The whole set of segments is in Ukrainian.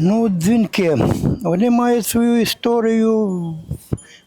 Ну, дзвінки. Вони мають свою історію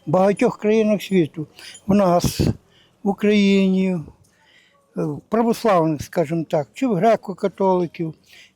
в багатьох країнах світу. У нас, в Україні, в православних, скажімо так, чи в греко-католиків.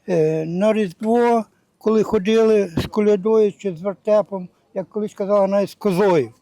Е, На Різдво, коли ходили з колядою чи з вертепом, як колись казали, навіть з козою,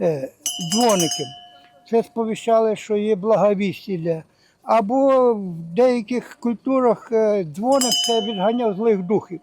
е, дзвоники. Це сповіщали, що є благовістілля. Або в деяких культурах е, дзвоник це відганяв злих духів.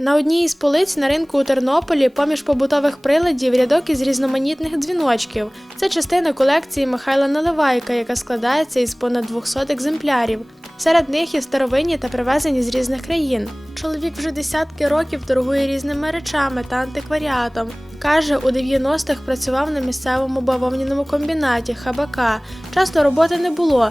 На одній із полиць на ринку у Тернополі, поміж побутових приладів, рядок із різноманітних дзвіночків. Це частина колекції Михайла Наливайка, яка складається із понад 200 екземплярів. Серед них є старовинні та привезені з різних країн. Чоловік вже десятки років торгує різними речами та антикваріатом. Каже, у 90-х працював на місцевому бавовняному комбінаті Хабака. Часто роботи не було,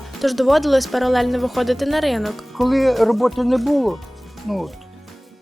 тож доводилось паралельно виходити на ринок. Коли роботи не було, ну,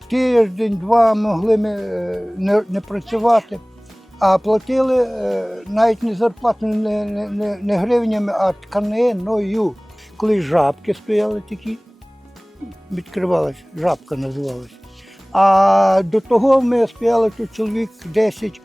тиждень-два могли ми е, не, не працювати, а платили е, навіть не зарплату, не, не, не, гривнями, а тканиною. Коли жабки стояли такі, відкривалася, жабка називалася. А до того ми стояли тут чоловік 10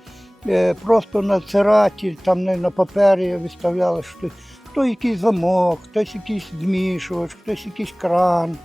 е, просто на цераті, там на папері виставляли що хто якийсь замок, хтось якийсь змішувач, хтось якийсь кран.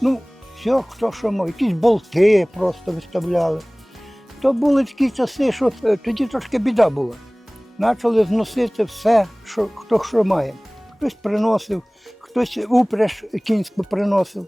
Ну, все, хто що мав, якісь болти просто виставляли. То були такі часи, що е, тоді трошки біда була. Почали зносити все, що, хто що має. Хтось приносив, хтось упряж кінську приносив,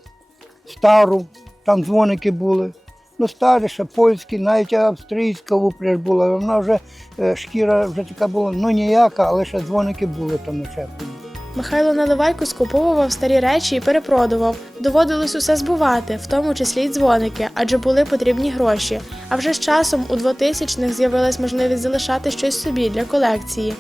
стару, там дзвоники були. Ну, старі, ще польські, навіть австрійська упряж була. Вона вже е, шкіра вже така була, ну ніяка, але ще дзвоники були там начеплені. Михайло Наливайко скуповував старі речі і перепродував. Доводилось усе збувати, в тому числі й дзвоники, адже були потрібні гроші. А вже з часом у 2000-х з'явилась можливість залишати щось собі для колекції.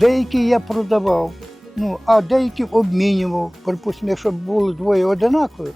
Деякі я продавав, ну, а деякі обмінював. Припустимо, якщо були двоє одинакові,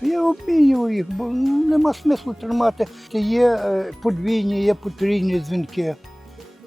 то я обмінював їх, бо ну, нема смислу тримати. Є е, подвійні, є потрійні дзвінки.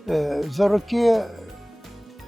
Е, За роки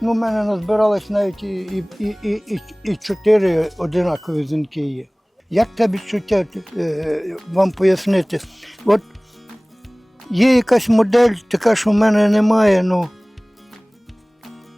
ну, в мене назбиралось навіть і, і, і, і, і, чотири одинакові дзвінки є. Як те відчуття е, вам пояснити? От є якась модель, така, що в мене немає, ну.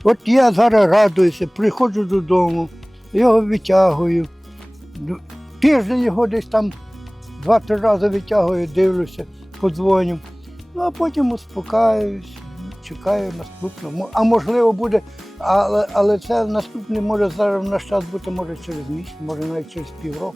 От я зараз радуюся, приходжу додому, його витягую. Тиждень його десь там два-три рази витягую, дивлюся, подзвоню. Ну а потім успокаюсь, чекаю наступного. А можливо буде, але, але це наступний може зараз в наш час бути може через місяць, може навіть через півроку.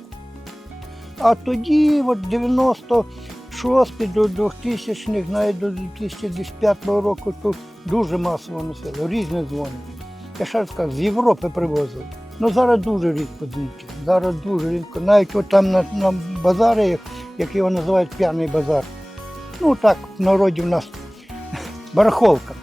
А тоді, от 96 до 2000-х, навіть до 2005 року, тут дуже масово носили, різні дзвони. Я ще раз кажу, з Європи привозили. Ну зараз дуже рідко дзвінки. Зараз дуже рідко. Навіть от там на, на базарі, як його називають п'яний базар. Ну так, в народі в нас барахолка.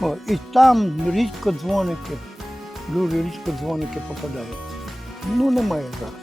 О, і там рідко дзвоники, дуже рідко дзвоники попадають. Ну немає зараз.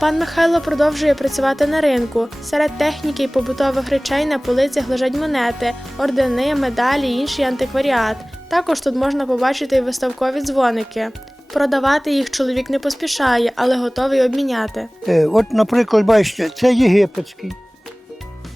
Пан Михайло продовжує працювати на ринку. Серед техніки і побутових речей на полицях лежать монети, ордени, медалі і інший антикваріат. Також тут можна побачити і виставкові дзвоники. Продавати їх чоловік не поспішає, але готовий обміняти. Е, От, наприклад, бачите, це єгипетський,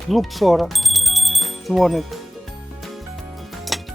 Луксора, дзвоник.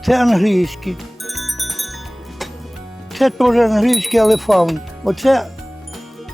Це англійський. Це теж англійський, але фаун. Оце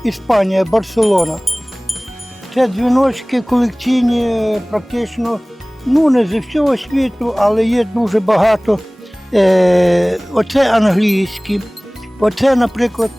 Іспанія, Барселона. Це дзвіночки колекційні, практично, ну не зі всього світу, але є дуже багато. Е, оце англійські. Оце, наприклад,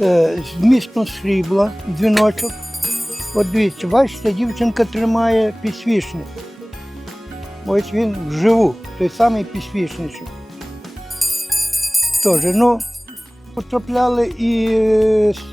е, з містом срібла, дзвіночок. От дивіться, бачите, дівчинка тримає підсвічник. Ось він вживу, той самий підсвічничок. Теж, ну, потрапляли і,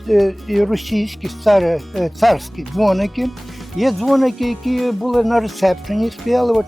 е, і російські цари, е, царські дзвоники. Є дзвоники, які були на рецепшені, стояли, от,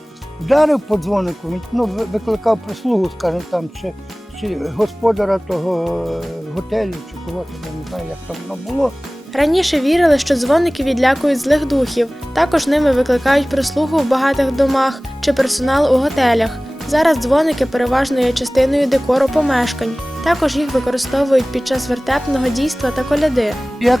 вдарив по дзвонику, ну, викликав прислугу, скажімо, там, чи, чи господара того е, готелю, чи кого там, я не знаю, як там воно було. Раніше вірили, що дзвоники відлякують злих духів. Також ними викликають прислугу в багатих домах чи персонал у готелях. Зараз дзвоники переважно є частиною декору помешкань. Також їх використовують під час вертепного дійства та коляди. Як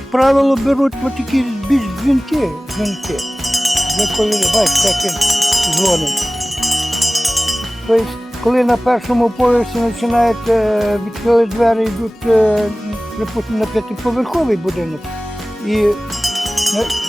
правило, беруть от такі більш дзвінки, дзвінки. Для коли бачите, як дзвонить. Коли на першому поверсі починають е, відкрили двері, йдуть, е, припустимо, на п'ятиповерховий будинок і е,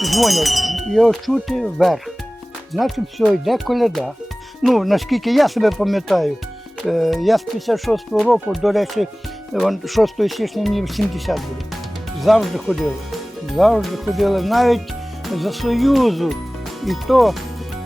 дзвонять, його чути вверх. Значить, все, йде коляда. Ну, наскільки я себе пам'ятаю, я з 56-го року, до речі, вон 6 січня мені 70 буде. Завжди ходили. Завжди ходили. Навіть за Союзу. І то,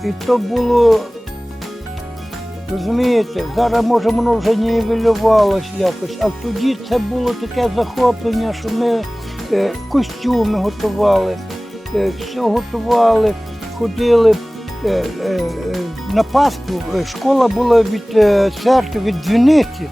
і то було, розумієте, зараз може воно вже нівелювалося якось, а тоді це було таке захоплення, що ми е, костюми готували, е, все готували, ходили. Е, на Пасху школа була від церкви, від дзвіниці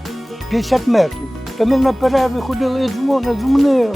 50 метрів. Та ми на перерві ходили і дзвонили.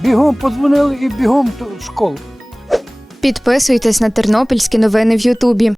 Бігом подзвонили і бігом в школу. Підписуйтесь на тернопільські новини в Ютубі.